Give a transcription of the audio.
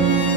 了。